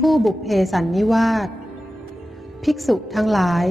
คู่บุพเพสันนิวาสภิกษุทั้งหลาย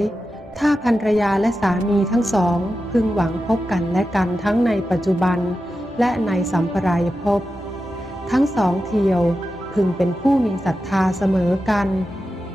ถ้าภรรยาและสามีทั้งสองพึงหวังพบกันและกันทั้งในปัจจุบันและในสัมปรายภพทั้งสองเทียวพึงเป็นผู้มีศรัทธาเสมอกัน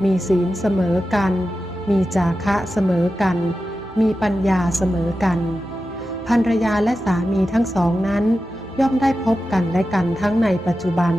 มีศีลเสมอกัน มีจาคะเสมอกัน มีปัญญาเสมอกันภรรยาและสามีทั้งสองนั้น ย่อมได้พบกันและกันทั้งในปัจจุบัน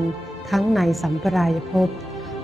ทั้งในสัมปรายภพ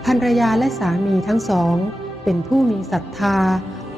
ภรรยาและสามีทั้งสอง เป็นผู้มีศรัทธา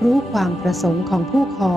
รู้ความประสงค์ของผู้ขอ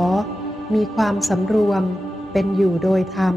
มีความสำรวม เป็นอยู่โดยธรรม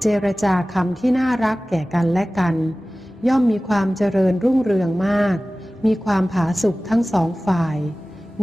เจรจาคำที่น่ารักแก่กันและกัน ย่อมมีความเจริญรุ่งเรืองมาก มีความผาสุกทั้งสองฝ่าย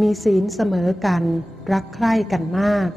มีศีลเสมอกัน รักใคร่กันมาก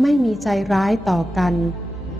ไม่มีใจร้ายต่อกัน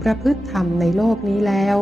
ประพฤติธรรมในโลกนี้แล้ว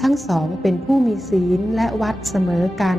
ทั้งสองเป็นผู้มีศีลและวัดเสมอกัน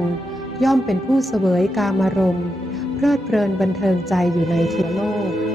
ย่อมเป็นผู้เสวยกามารมณ์เพลิดเพลินบันเทิงใจอยู่ในเทวโลก